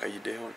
How you doing?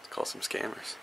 Let's call some scammers.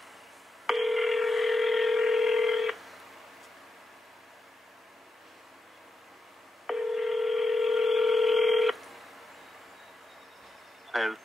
Hello.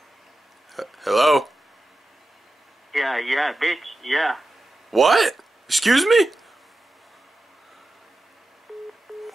H- Hello? Yeah, yeah, bitch, yeah. What? Excuse me?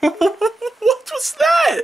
what was that?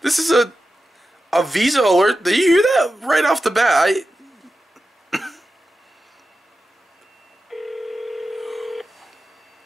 This is a a visa alert. Did you hear that right off the bat? I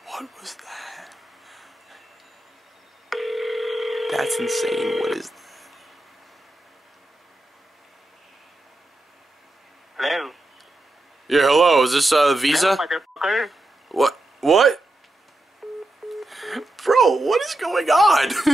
What was that? That's insane. What is that? Hello. Yeah, hello. Is this uh visa? Hello. What? What? Bro, what is going on?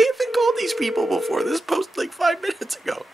I haven't called these people before. This post like five minutes ago.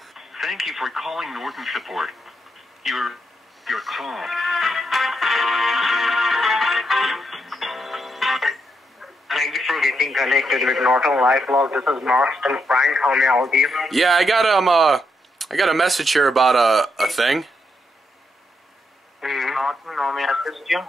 Thank you for calling Norton Support. Your your call. Thank you for getting connected with Norton LifeLock. This is Marston Frank. How may I help you? Yeah, I got um uh, I got a message here about a a thing. Mm-hmm. Norton, how may I assist you?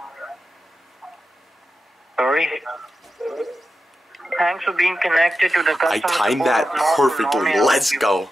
Sorry? Thanks for being connected to the customer I timed that of Norton. How perfectly. may Let's you? go.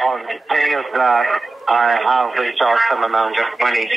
Oh, the thing is that I have recharged some amount of money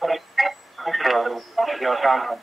from your company.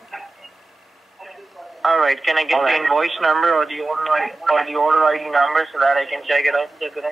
All right, can I get All right. the invoice number or the order ID, or the order ID number so that I can check it out? Check it out.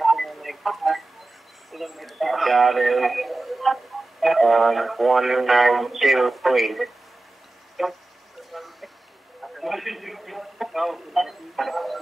That is um, 1923.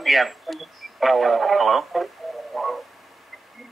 Yeah. Hello? Hello.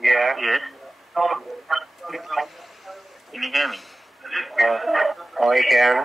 Yeah. Yes. Can you hear me? Uh, I can.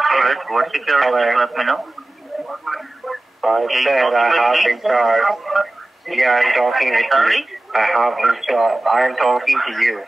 All right. What's your Hello. Let me know. I Yeah, said I have with me? recharged. Yeah, I'm talking with you. I have recharged. I am talking to you.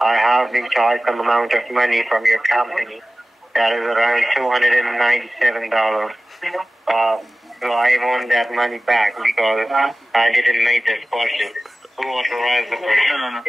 I have recharged some amount of money from your company. That is around $297. Uh, so I want that money back because I didn't make this purchase. Who authorized the purchase? no, no. no.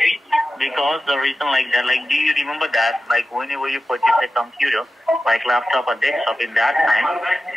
Because the reason like that, like, do you remember that, like, whenever you purchase a computer, like laptop or desktop, in that time,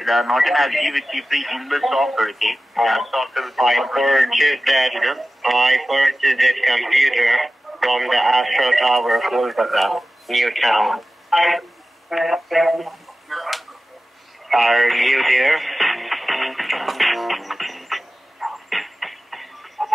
the Norton has give it you free in the software, okay? That software I purchased that. I purchased that computer from the Astro Tower, Kolkata, Newtown. Are you there?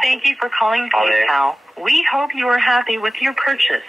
Thank you for calling Hello. PayPal. We hope you are happy with your purchase.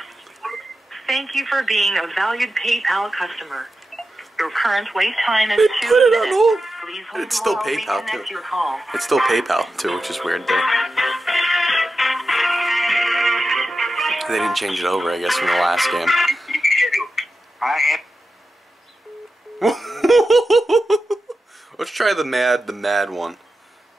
Thank you for being a valued PayPal customer. Your current wait time is They two put it minutes. hold. Please hold It's still PayPal, too. It's still PayPal too, which is weird there. They didn't change it over, I guess, from the last game. I am. Let's try the mad, the mad one,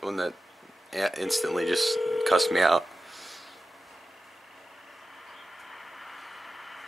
the one that instantly just cussed me out.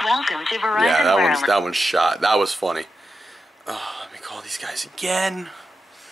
Welcome to Verizon Yeah, that one's that one's shot. That was funny. Oh, let me call these guys again.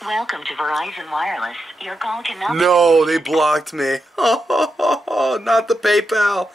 Welcome to Verizon Wireless. Your call cannot No, they blocked me. Oh, not the PayPal.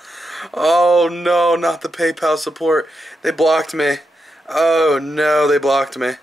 Oh no, not the PayPal support. They blocked me. Oh no, they blocked me.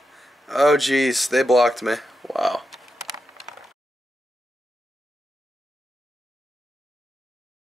Oh jeez, they blocked me. Wow.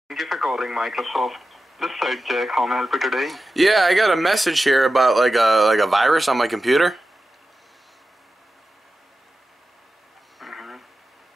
Thank you for calling Microsoft. This side Jack, how may I help you today? Yeah, I got a message here about like a like a virus on my computer.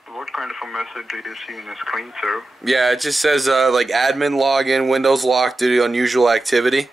What kind of a message do you see in the screen, sir? Yeah, it just says uh, like admin login, Windows locked due to unusual activity.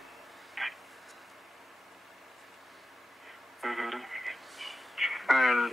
And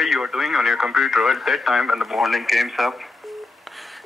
what were you doing on your computer at that time when the morning came up?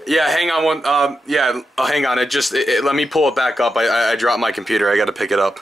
Yeah, hang on one. Um, yeah, oh, hang on. It just it, it- let me pull it back up. I, I I dropped my computer. I got to pick it up.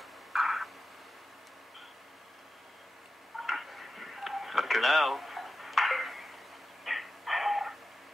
Okay. Hello.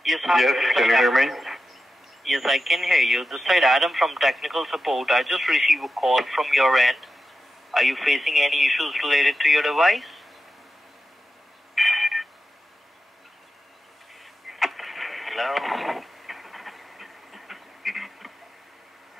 Yes, Yes, can you hear me? Yes, I can hear you. This side Adam from technical support. I just received a call from your end. Are you facing any issues related to your device? Hello?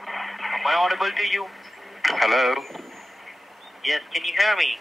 Am I audible to you? Hello. Yes, can you hear me?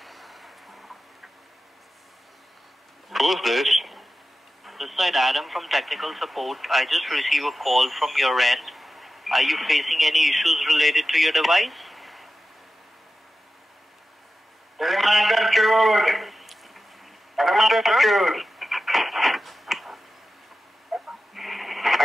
Who's this? This side Adam from technical support. I just received a call from your end. Are you facing any issues related to your device? Reminder Jude. Reminder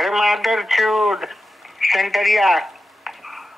her mother chewed Santaria,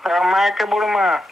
Ramachaburma.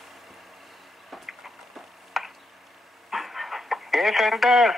Hey, Santar.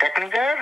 Technical?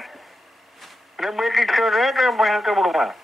The baby chewed red Ramachaburma.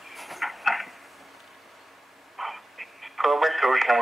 Government solution.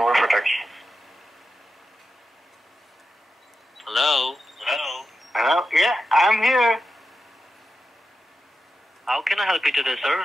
Hello? Hello? Hello? Yeah, I'm here. How can I help you today, sir?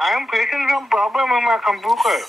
I'm facing some problem with my computer.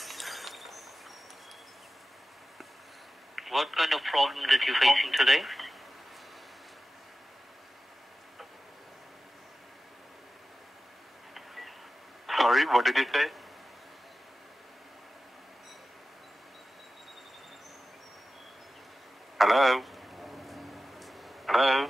What kind of problem that you're facing today? Sorry, what did you say? Hello? Hello?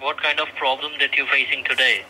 What kind of problem that you're facing today?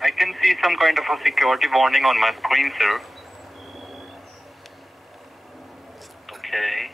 I can see some kind of a security warning on my screen, sir. Okay.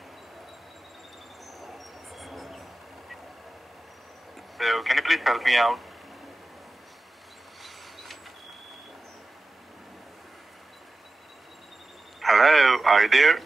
So, can you please help me out? Hello, are you there?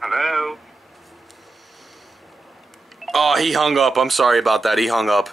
Hello? Oh, he hung up. I'm sorry about that. He hung up.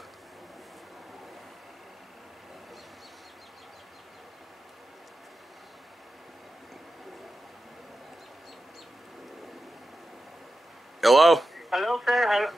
Hello? Hello, sir. Hello?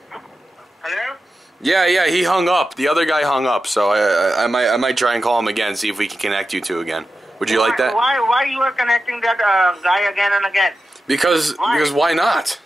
Hello? Yeah, yeah, he hung up. The other guy hung up, so I, I, I might, I might try and call him again, see if we can connect you two again. Would you like that? Why, why you are connecting that uh, guy again and again? Because, Why? because why not?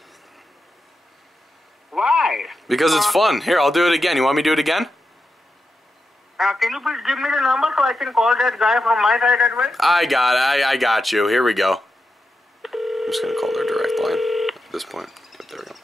Why? Because it's Uh, fun. Here, I'll do it again. You want me to do it again? Uh, can you please give me the number so I can call that guy from my side as well? I got it. I, I got you. Here we go. I'm just gonna call their direct line at this point. Yep, there we go.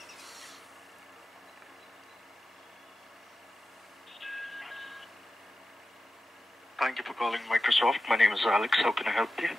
Thank you for calling Microsoft. My name is Alex. How can I help you?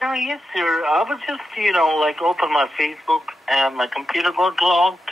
No, yes, sir. I was just, you know, like open my Facebook and my computer got locked.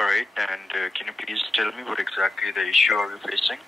All right, and uh, can you please tell me what exactly the issue are you facing?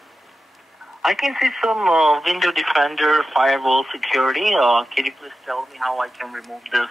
I can see some uh, Window Defender firewall security. Uh, can you please tell me how I can remove this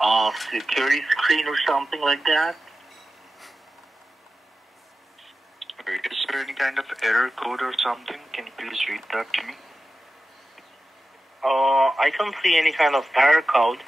uh, security screen or something like that? Right, is there any kind of error code or something? Can you please read that to me? Uh, I don't see any kind of error code.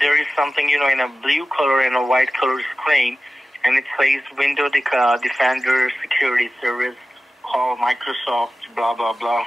There is something, you know, in a blue color and a white color screen, and it says Window De- uh, Defender Security Service, call Microsoft, blah, blah, blah.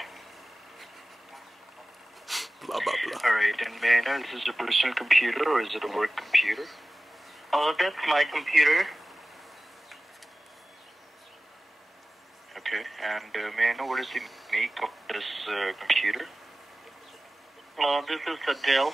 Blah blah blah. All right, and may I know, is this a personal computer or is it a work computer? Oh, that's my computer. Okay, and uh, may I know what is the make of this uh, computer? Uh, this is a Dell. Dell.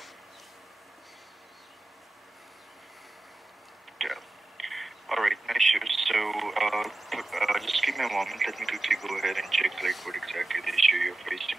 All right, no shoes. So, uh, uh, just give me a moment. Let me quickly go ahead and check like what exactly the issue you're facing.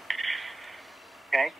Okay.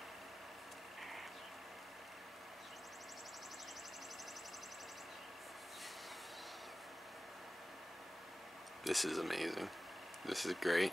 This is amazing. This is great.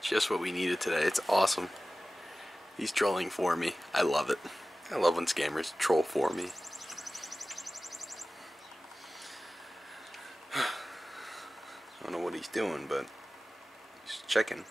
Just what we needed today. It's awesome. He's trolling for me. I love it. I love when scammers troll for me. I don't know what he's doing, but he's checking.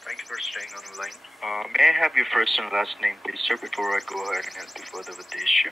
Thank you for staying on the line. Uh, may I have your first and last name, please, sir, before I go ahead and help you further with the issue?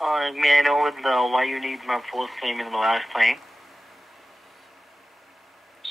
Uh, may I know what the, why you need my first name and my last name?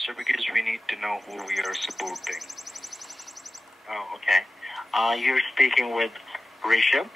Sir, because we need to know who we are supporting. Oh, okay. Uh, you're speaking with Rishabh,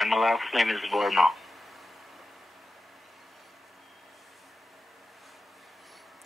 and my last name is Verma.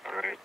Alright.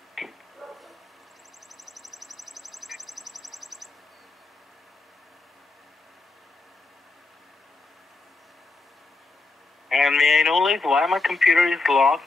And may I know, like, why my computer is locked?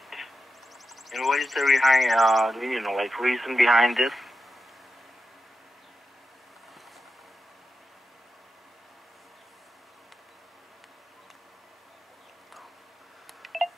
And what is the behind, uh, you know, like, reason behind this?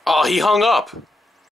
Oh, he hung up.